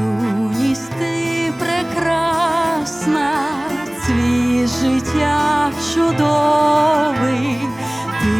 Юність ти прекрасна, свій життя чудовий, ти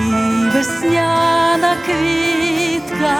весняна квітка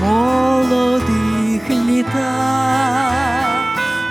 молодих літа.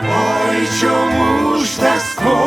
Ой, чому ж так скоро?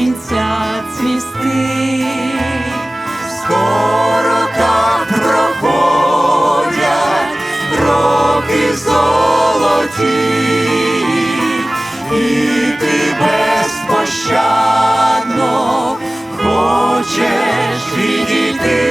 кінця цвісти, скоро так проходять роки золоті, і ти безпощадно хочеш відійти.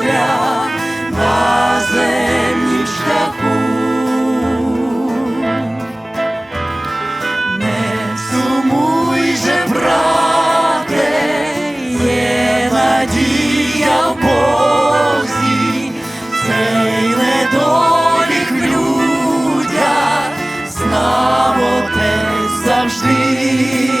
navždy.